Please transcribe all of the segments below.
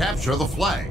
Capture the flag.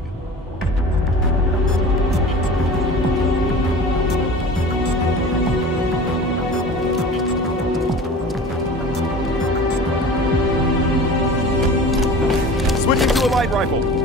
Switching to a light rifle.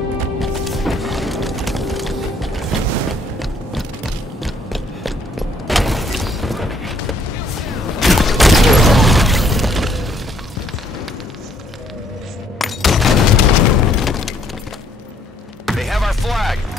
Flag.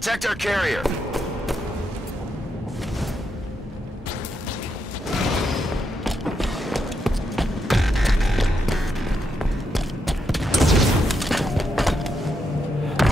Protect our carrier.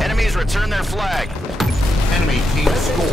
Enemies return their flag. Enemy team score.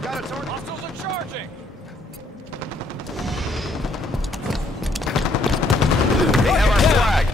Got a target. Hostiles are charging. They have our flag.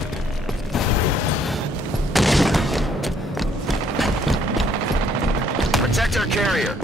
Protect our carrier.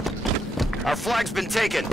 Our flag's been taken.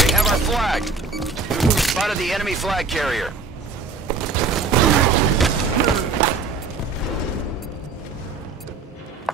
They have our flag. Spotted the enemy flag carrier.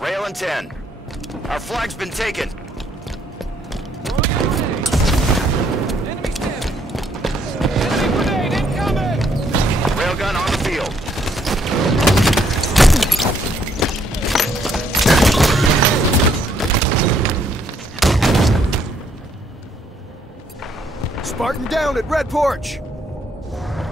Rail and 10. Our flag's been taken. Spartan down at Red Porch.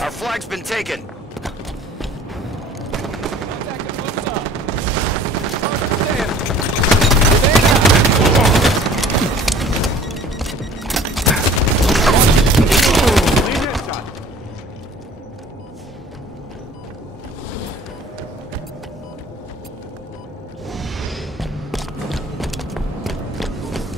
Our flag's been taken.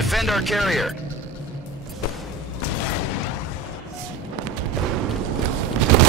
Defend our carrier.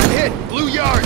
Hit. Blue yard.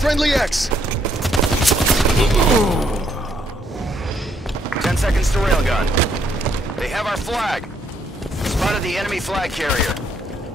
Friendly X. Ten seconds to railgun. They have our flag. Spotted the enemy flag carrier.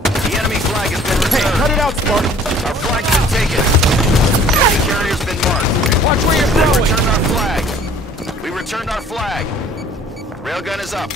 The enemy flag has been returned. Hey, cut it out, Spartan. Our flag's been taken. Enemy carrier's been marked. Watch where you're We returned our flag. We returned our flag. Railgun is up.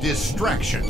Distraction.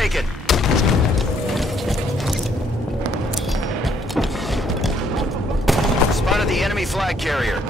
Taken. Spotted the enemy flag carrier.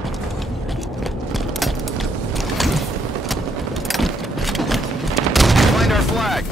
Find our flag.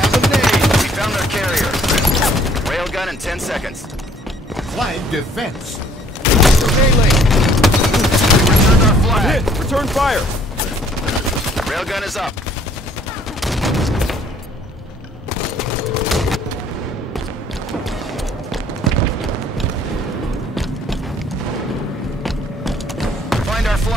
Have a nade. We found their carrier. Railgun in 10 seconds. Flag defense. Returned our flag. Hit. Return fire. Railgun is up.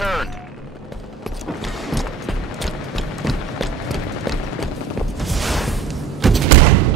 Returned.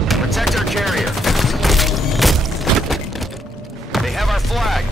Protect our carrier. They have our flag.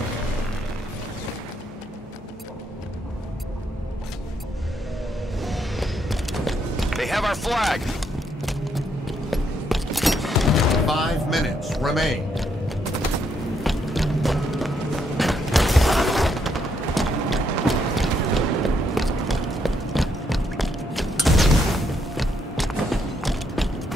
They have our flag. Five minutes remain.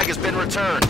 Flag has been returned.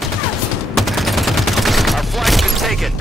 Our flag's been taken.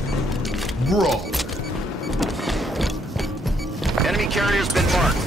Brawl. Enemy carrier's been marked.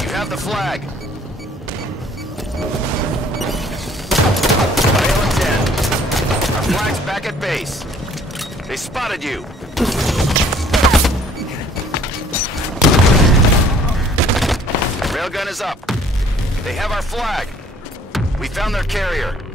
You have the flag. Rail 10. Our flag's back at base. They spotted you. Railgun is up. They have our flag. We found their carrier.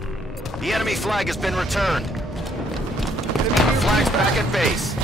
The enemy flag has been returned. Our flag's back at base.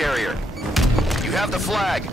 Carrier. You have the flag.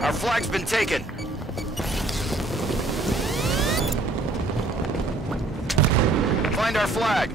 Our flag's been taken. Find our flag.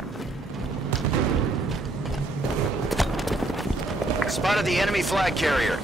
Spotted the enemy flag carrier.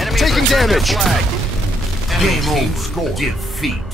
Enemy Taking damage. Flag. Enemy team score. Defeat.